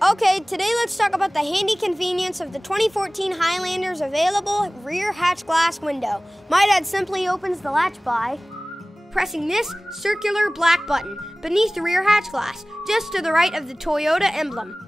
Okay, today let's talk about the handy convenience of the 2014 Highlander's available rear hatch glass window. My dad simply opens the latch by pressing this circular black button beneath the rear hatch glass, just to the right of the Toyota emblem.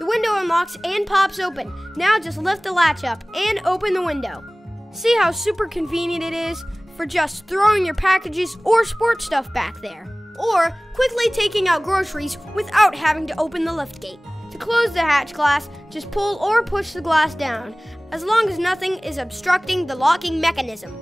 The window unlocks and pops open. Now just lift the latch up and open the window. See how super convenient it is for just throwing your packages or sports stuff back there or quickly taking out groceries without having to open the lift gate. To close the hatch glass, just pull or push the glass down, as long as nothing is obstructing the locking mechanism.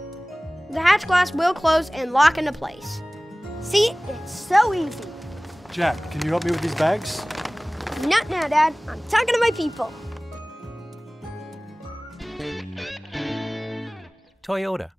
The hatch glass will close and lock into place. See, it's so easy. Jack, can you help me with these bags? Not now, Dad. I'm talking to my people. Toyota.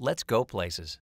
Let's go places.